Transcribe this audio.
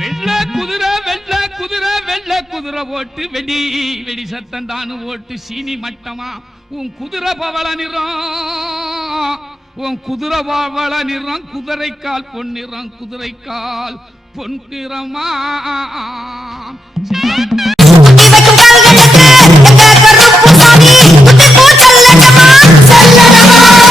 வெள்ள குதிரை வெள்ள குதிரை வெள்ள குதிரை ஓட்டு வெடி வெடி சத்தம் தானு ஓட்டு சீனி மட்டமா. உன் குதிரை பவள நிறம் உன் குதிரை பவள நிறம் குதிரைக்கால் பொன்னிறம் குதிரைக்கால் பொன்னிறமா